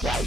Hello,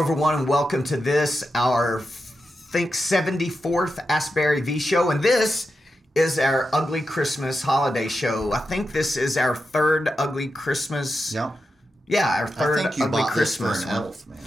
everyone, and welcome to this, our think 74th Ask Barry V show. And this is our Ugly Christmas holiday show. I think this is our third Ugly Christmas. Yeah. Yeah, our I third Ugly Christmas this for an elf, man.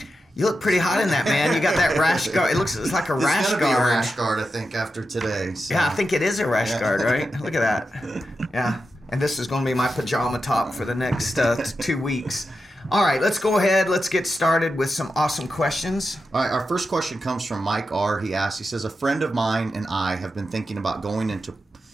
You look pretty hot in that, man. You got that rash guard. It looks it's like a It's rash gonna be a guard. rash guard, I think, after today. So. Yeah, I think it is a rash Yeah. guard, right? Look at that. Yeah. And this is going to be my pajama top for the next uh, two weeks. All right, let's go ahead. Let's get started with some awesome questions. All right, our first question comes from Mike R. He asks, he says, a friend of mine and I have been thinking about going into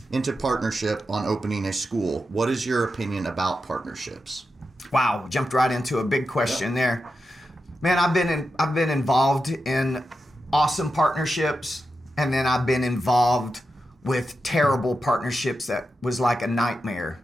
into partnership on opening a school. What is your opinion about partnerships? Wow, jumped right into a big question there. Man, I've been in I've been involved in awesome partnerships and then I've been involved with terrible partnerships that was like a nightmare.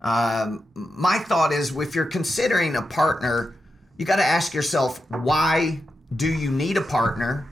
Um, my thought is if you're considering a partner, you got to ask yourself why do you need a partner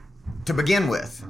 to begin with?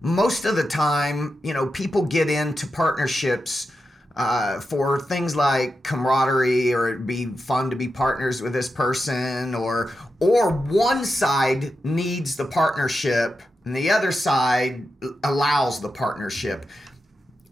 most of the time, you know, people get into partnerships uh, for things like camaraderie or it'd be fun to be partners with this person or or one side needs the partnership and the other side allows the partnership.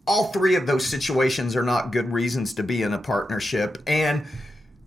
All three of those situations are not good reasons to be in a partnership. And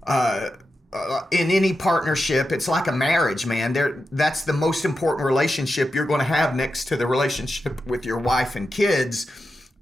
uh, uh, in any partnership, it's like a marriage, man. There, that's the most important relationship you're going to have next to the relationship with your wife and kids,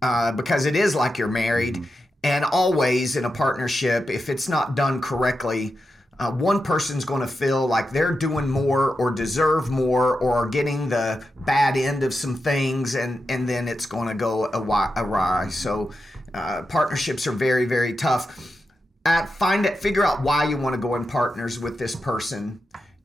uh, because it is like you're married. And always in a partnership, if it's not done correctly, uh, one person's going to feel like they're doing more or deserve more or are getting the bad end of some things, and and then it's going to go awry. awry. So uh, partnerships are very very tough at find it figure out why you want to go in partners with this person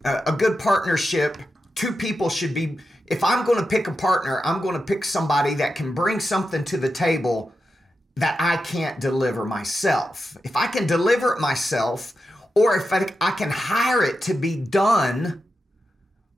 uh, a good partnership two people should be if i'm going to pick a partner i'm going to pick somebody that can bring something to the table that i can't deliver myself if i can deliver it myself or if i, I can hire it to be done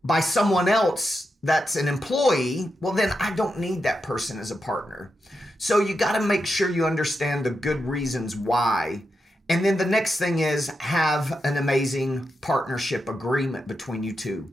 by someone else that's an employee, well, then I don't need that person as a partner. So you got to make sure you understand the good reasons why. And then the next thing is have an amazing partnership agreement between you two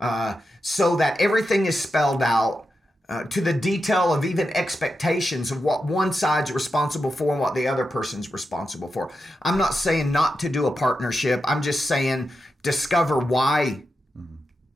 uh, so that everything is spelled out. Uh, to the detail of even expectations of what one side's responsible for and what the other person's responsible for. I'm not saying not to do a partnership. I'm just saying discover why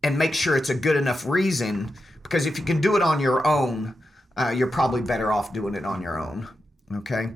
and make sure it's a good enough reason because if you can do it on your own uh, you're probably better off doing it on your own okay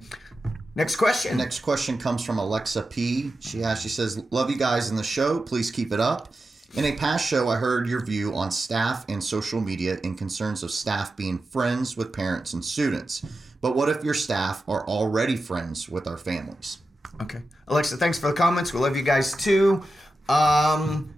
next question Next question comes from Alexa P. She asks, she says, Love you guys in the show. Please keep it up. In a past show, I heard your view on staff and social media and concerns of staff being friends with parents and students. But what if your staff are already friends with our families? okay alexa thanks for the comments we love you guys too um,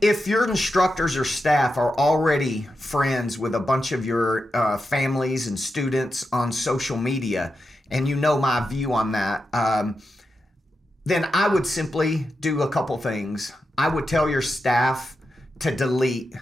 if your instructors or staff are already friends with a bunch of your uh, families and students on social media and you know my view on that um, then I would simply do a couple things. I would tell your staff to delete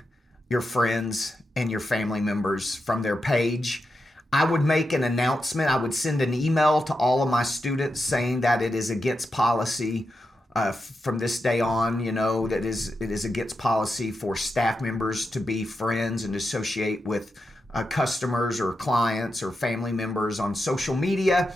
your friends and your family members from their page. I would make an announcement. I would send an email to all of my students saying that it is against policy uh, from this day on. You know that is it is against policy for staff members to be friends and associate with uh, customers or clients or family members on social media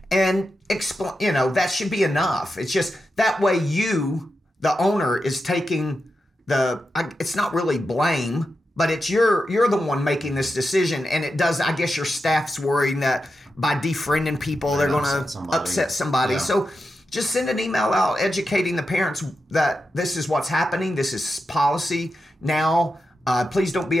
and explain you know that should be enough it's just that way you the owner is taking the I, it's not really blame but it's you're you're the one making this decision. And it does i guess your staff's worrying that by defriending people they're going to upset somebody. Yeah. so just send an email out educating the parents that this is what's happening this is policy. Now uh, please don't be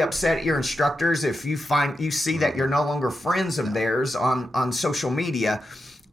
upset at your instructors if you find you see that you're no longer friends of theirs on on social media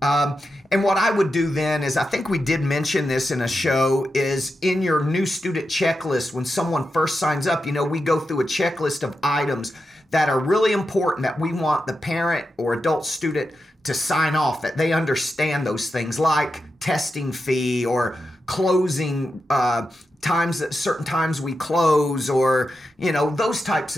um, and what I would do then is, I think we did mention this in a show, is in your new student checklist, when someone first signs up, you know, we go through a checklist of items that are really important that we want the parent or adult student to sign off, that they understand those things like testing fee or closing uh, times that certain times we close or, you know, those types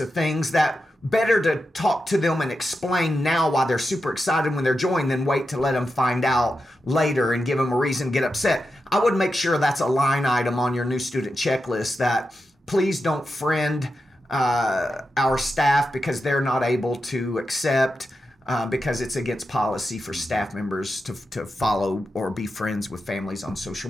of things that better to talk to them and explain now why they're super excited when they're joined than wait to let them find out later and give them a reason to get upset. I would make sure that's a line item on your new student checklist that please don't friend uh, our staff because they're not able to accept. Uh, because it's against policy for staff members to, to follow or be friends with families on social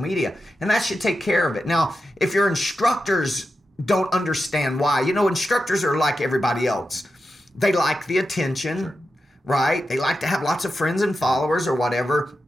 media. And that should take care of it. Now, if your instructors don't understand why, you know, instructors are like everybody else. They like the attention, sure. right? They like to have lots of friends and followers or whatever.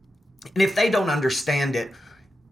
And if they don't understand it,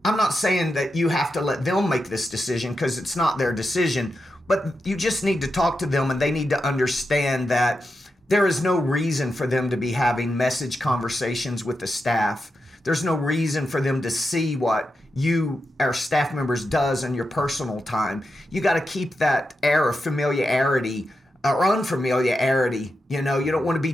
I'm not saying that you have to let them make this decision because it's not their decision, but you just need to talk to them and they need to understand that there is no reason for them to be having message conversations with the staff. There's no reason for them to see what you, our staff members, does in your personal time. You got to keep that air of familiarity or unfamiliarity. You know, you don't want to be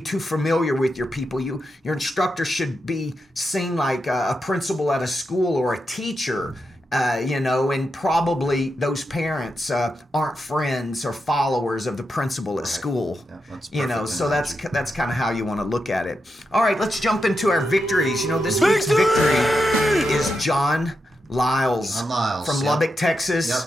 too familiar with your people. You, your instructor should be seen like a, a principal at a school or a teacher uh, you know, and probably those parents uh, aren't friends or followers of the principal at right. school. Yeah, you know, so that's that's kind of how you want to look at it. All right, let's jump into our victories. You know, this Victory! week's victory is John Lyles, John Lyles from yep. Lubbock, Texas, yep.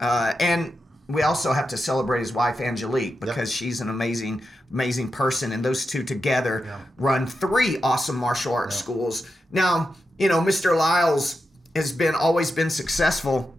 uh, and we also have to celebrate his wife Angelique because yep. she's an amazing, amazing person, and those two together run three awesome martial arts schools. Now, you know, Mr. Lyles has been always been successful.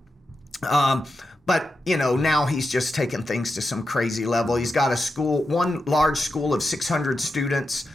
Um, but you know now he's just taken things to some crazy level. He's got a school, one large school of 600 students.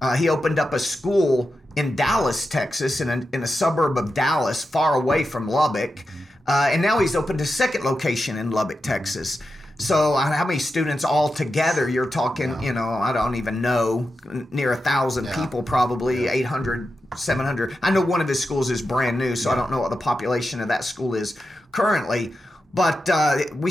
Uh, he opened up a school in Dallas, Texas, in a, in a suburb of Dallas, far away from Lubbock. Uh, and now he's opened a second location in Lubbock, Texas. So uh, how many students all together? You're talking, yeah. you know, I don't even know, near a thousand yeah. people, probably yeah. 800, 700. I know one of his schools is brand new, so I don't know what the population of that school is currently. But uh, we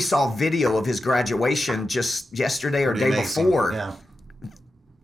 saw video of his graduation just yesterday or Pretty day amazing. before.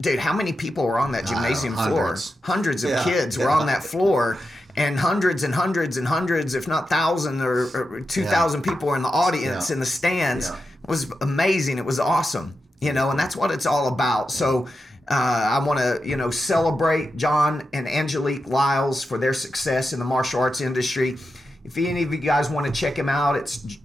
Yeah. Dude, how many people were on that gymnasium know, hundreds. floor? Hundreds of kids were on that floor and hundreds and hundreds and hundreds, if not thousands or, or two thousand yeah. people were in the audience yeah. in the stands. Yeah was amazing. It was awesome, you know, and that's what it's all about. So uh, I want to, you know, celebrate John and Angelique Lyles for their success in the martial arts industry. If any of you guys want to check him out, it's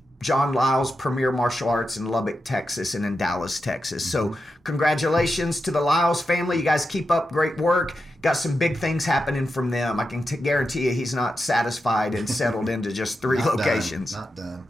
John Lyles Premier Martial Arts in Lubbock, Texas, and in Dallas, Texas. So, mm-hmm. congratulations to the Lyles family. You guys keep up great work. Got some big things happening from them. I can t- guarantee you he's not satisfied and settled into just three not locations. Done. Not done.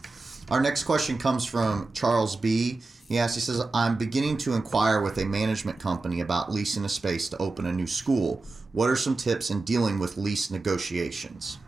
Our next question comes from Charles B. He asks, he says, I'm beginning to inquire with a management company about leasing a space to open a new school. What are some tips in dealing with lease negotiations?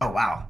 Oh, wow.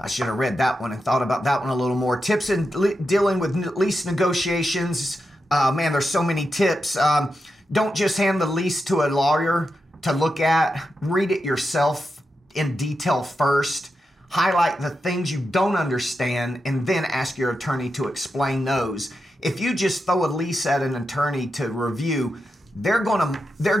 I should have read that one and thought about that one a little more. Tips in le- dealing with lease negotiations. Uh, man, there's so many tips. Um, don't just hand the lease to a lawyer to look at, read it yourself in detail first highlight the things you don't understand, and then ask your attorney to explain those. If you just throw a lease at an attorney to review, they're going to their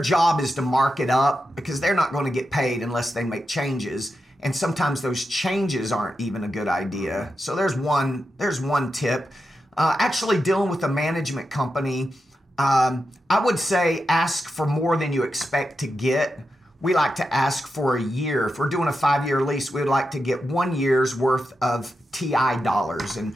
job is to mark it up because they're not going to get paid unless they make changes and sometimes those changes aren't even a good idea so there's one there's one tip uh, actually dealing with a management company um, i would say ask for more than you expect to get we like to ask for a year. If we're doing a five year lease, we would like to get one year's worth of TI dollars. And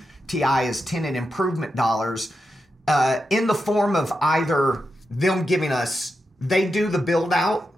TI is tenant improvement dollars uh, in the form of either them giving us, they do the build out,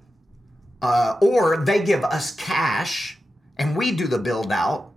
uh, or they give us cash and we do the build out,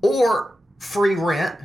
or free rent,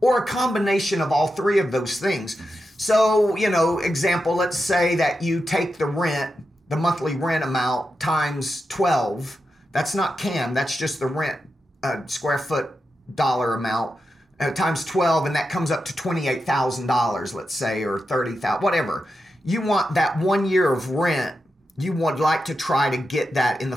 or a combination of all three of those things. So, you know, example, let's say that you take the rent the monthly rent amount times 12. That's not CAM, that's just the rent uh, square foot dollar amount uh, times 12, and that comes up to $28,000, let's say, or 30000 whatever. You want that one year of rent, you would like to try to get that in the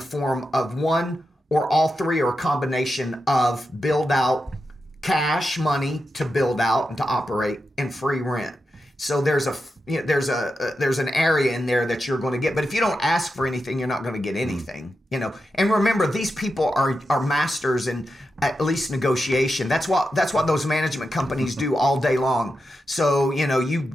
form of one or all three or a combination of build out cash money to build out and to operate and free rent. So there's a you know, there's a, a there's an area in there that you're going to get. But if you don't ask for anything, you're not going to get anything. You know. And remember, these people are are masters in at least negotiation. That's what that's what those management companies do all day long. So you know, you've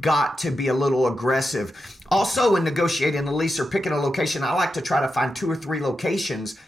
got to be a little aggressive. Also, in negotiating a lease or picking a location, I like to try to find two or three locations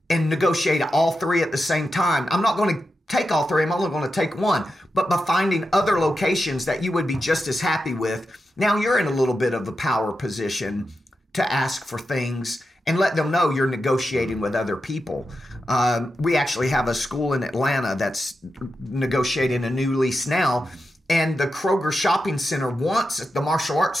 and negotiate all three at the same time. I'm not going to take all three. I'm only going to take one. But by finding other locations that you would be just as happy with, now you're in a little bit of a power position to ask for things and let them know you're negotiating with other people. Um, we actually have a school in Atlanta that's negotiating a new lease now. And the Kroger Shopping Center wants the martial arts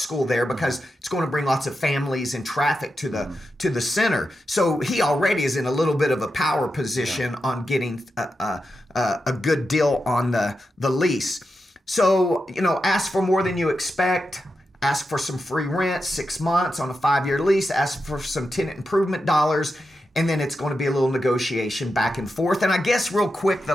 school there because it's going to bring lots of families and traffic to the mm. to the center. So he already is in a little bit of a power position yeah. on getting a, a, a good deal on the the lease. So you know, ask for more than you expect ask for some free rent, six months on a five year lease, ask for some tenant improvement dollars, and then it's going to be a little negotiation back and forth. And I guess, real quick, the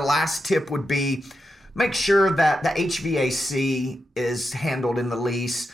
last tip would be make sure that the HVAC is handled in the lease.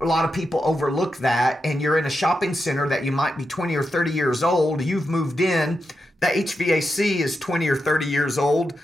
A lot of people overlook that, and you're in a shopping center that you might be 20 or 30 years old. You've moved in, the HVAC is 20 or 30 years old.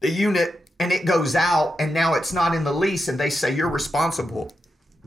The unit and it goes out and now it's not in the lease and they say you're responsible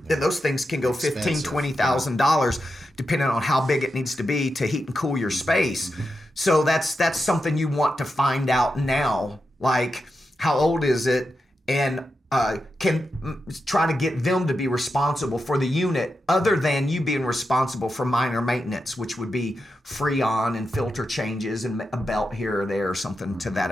and those things can go fifteen, twenty thousand dollars, depending on how big it needs to be to heat and cool your space. Mm-hmm. So that's that's something you want to find out now. Like, how old is it, and uh, can try to get them to be responsible for the unit, other than you being responsible for minor maintenance, which would be freon and filter changes and a belt here or there or something to that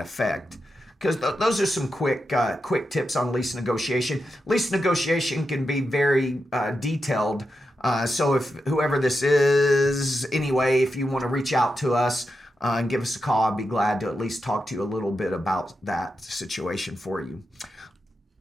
effect because th- those are some quick uh, quick tips on lease negotiation. Lease negotiation can be very uh, detailed. Uh, so if whoever this is, anyway, if you want to reach out to us uh, and give us a call, I'd be glad to at least talk to you a little bit about that situation for you.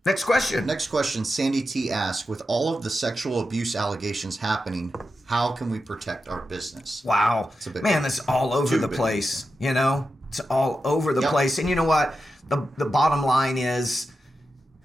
Next question. Next question. Sandy T asks, with all of the sexual abuse allegations happening, how can we protect our business? Wow, man, that's all over the place. You know, it's all over the yep. place. And you know what? The the bottom line is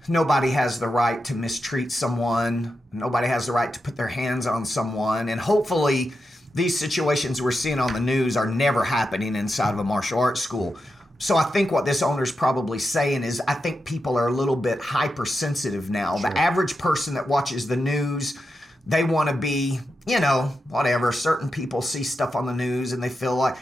nobody has the right to mistreat someone. Nobody has the right to put their hands on someone. And hopefully, these situations we're seeing on the news are never happening inside of a martial arts school. So I think what this owner's probably saying is I think people are a little bit hypersensitive now. Sure. The average person that watches the news, they want to be, you know, whatever. Certain people see stuff on the news and they feel like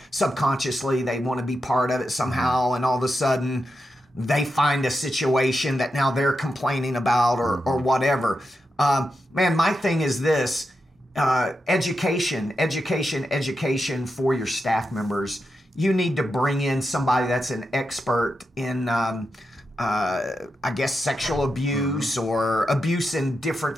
subconsciously they want to be part of it somehow, mm-hmm. and all of a sudden they find a situation that now they're complaining about or, or mm-hmm. whatever. Um, man, my thing is this uh, education, education, education for your staff members. You need to bring in somebody that's an expert in, um, uh, I guess, sexual abuse mm-hmm. or abuse in different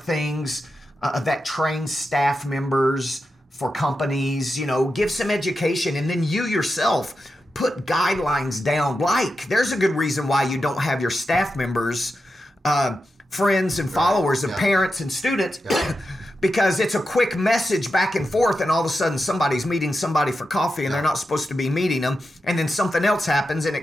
things uh, that trains staff members for companies. You know, give some education, and then you yourself put guidelines down. Like, there's a good reason why you don't have your staff members, uh, friends, and followers right. yeah. parents and students. Yeah. because it's a quick message back and forth, and all of a sudden somebody's meeting somebody for coffee and they're not supposed to be meeting them, and then something else happens and it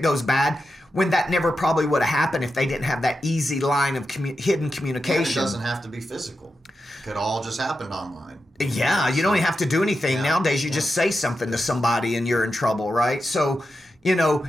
goes bad when that never probably would have happened if they didn't have that easy line of commu- hidden communication. it doesn't have to be physical. It could all just happen online. Yeah, you don't even have to do anything yeah. nowadays. You yeah. just say something to somebody and you're in trouble, right? So, you know,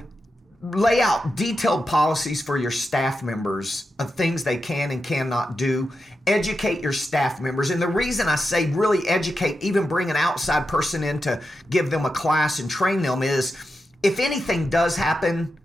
lay out detailed policies for your staff members of things they can and cannot do. Educate your staff members. And the reason I say really educate, even bring an outside person in to give them a class and train them is if anything does happen,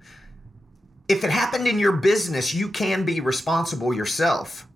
if it happened in your business, you can be responsible yourself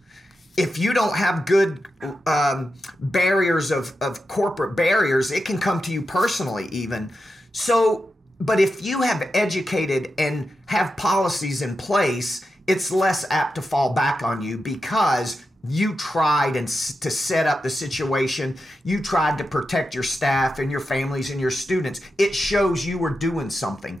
if you don't have good um, barriers of, of corporate barriers, it can come to you personally, even. So, but if you have educated and have policies in place, it's less apt to fall back on you because you tried and to set up the situation. You tried to protect your staff and your families and your students. It shows you were doing something.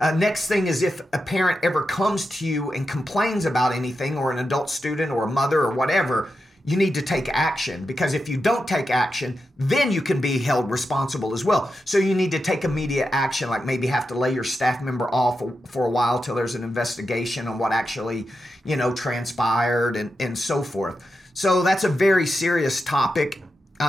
Uh, next thing is if a parent ever comes to you and complains about anything, or an adult student, or a mother, or whatever, you need to take action because if you don't take action, then you can be held responsible as well. So you need to take immediate action, like maybe have to lay your staff member off for, a while till there's an investigation on what actually, you know, transpired and, and so forth. So that's a very serious topic. I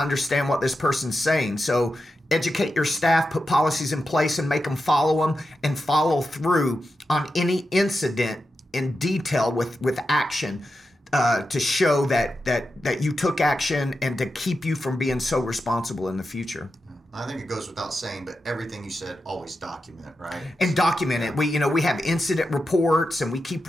understand what this person's saying. So educate your staff, put policies in place, and make them follow them and follow through on any incident in detail with with action uh, to show that that that you took action and to keep you from being so responsible in the future. I think it goes without saying, but everything you said, always document, right? And document it. We, you know, we have incident reports and we keep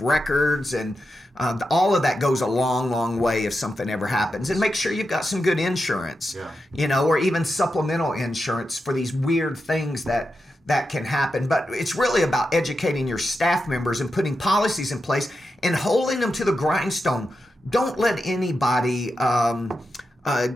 records, and uh, all of that goes a long, long way if something ever happens. And make sure you've got some good insurance, Yeah. you know, or even supplemental insurance for these weird things that that can happen. But it's really about educating your staff members and putting policies in place and holding them to the grindstone. Don't let anybody. Um, uh,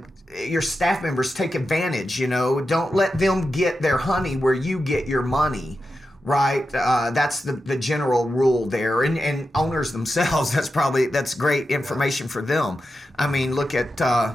your staff members take advantage. You know, don't let them get their honey where you get your money. Right, uh, that's the, the general rule there, and and owners themselves. That's probably that's great information for them. I mean, look at. Uh,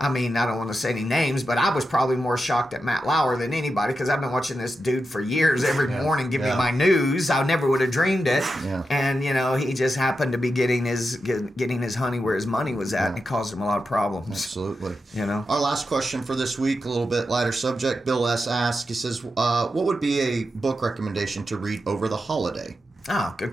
I mean, I don't want to say any names, but I was probably more shocked at Matt Lauer than anybody because I've been watching this dude for years. Every morning, give Yeah. me my news. I never would have dreamed it. Yeah. And you know, he just happened to be getting his get- getting his honey where his money was at, and it caused him a lot of problems. Absolutely. You know. Our last question for this week, a little bit lighter subject. Bill S. asks, he says, uh, what would be a book recommendation to read over the holiday? Oh, good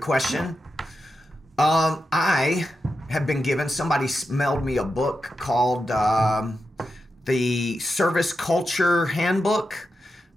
question. Um, I have been given somebody smelled me a book called um, the Service Culture Handbook.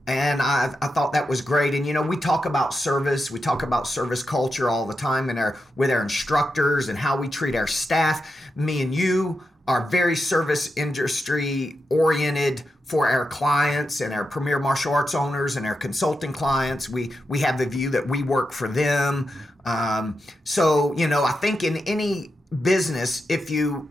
And I, I thought that was great. And you know, we talk about service, we talk about service culture all the time and our with our instructors and how we treat our staff. Me and you are very service industry oriented for our clients and our premier martial arts owners and our consulting clients. We we have the view that we work for them. Um, so you know, I think in any business, if you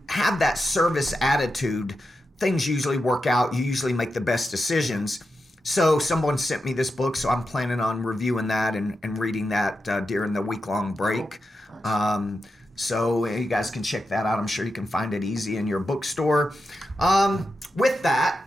have that service attitude, things usually work out. You usually make the best decisions. So someone sent me this book, so I'm planning on reviewing that and, and reading that uh, during the week long break. Um, so you guys can check that out. I'm sure you can find it easy in your bookstore. Um, with that,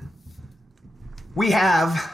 we have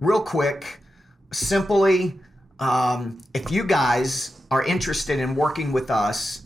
real quick, simply, um, if you guys are interested in working with us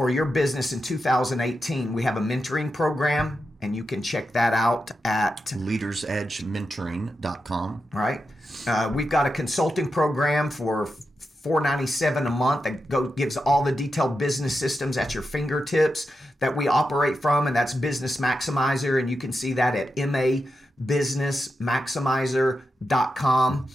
for your business in 2018, we have a mentoring program, and you can check that out at LeadersEdgeMentoring.com. right? Uh, we've got a consulting program for four ninety seven a month that go, gives all the detailed business systems at your fingertips that we operate from, and that's Business Maximizer, and you can see that at mabusinessmaximizer.com.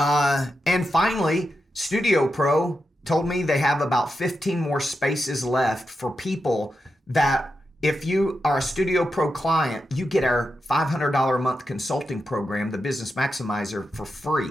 Uh, and finally, Studio Pro told me they have about 15 more spaces left for people that if you are a Studio Pro client, you get our $500 a month consulting program, the Business Maximizer, for free.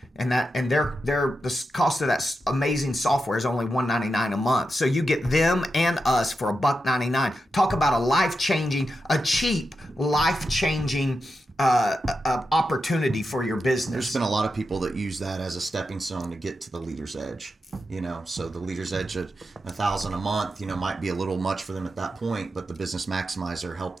And that and their their the cost of that amazing software is only 199 a month. So you get them and us for a buck 99. Talk about a life-changing, a cheap, life-changing uh, uh, opportunity for your business. There's been a lot of people that use that as a stepping stone to get to the leader's edge. You know, so the leader's edge at a thousand a month, you know, might be a little much for them at that point, but the business maximizer helped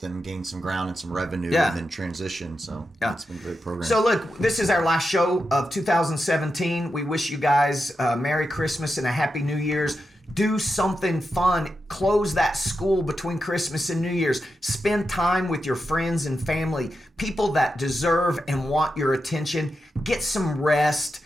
them gain some ground and some revenue Yeah. and then transition. So Yeah. it's been a great program. So look, this is our last show of 2017. We wish you guys a Merry Christmas and a Happy New Year's. Do something fun. Close that school between Christmas and New Year's. Spend time with your friends and family, people that deserve and want your attention. Get some rest.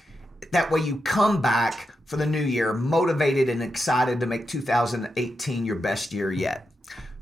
That way you come back for the new year motivated and excited to make 2018 your best year yet.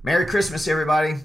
Merry Christmas, everybody.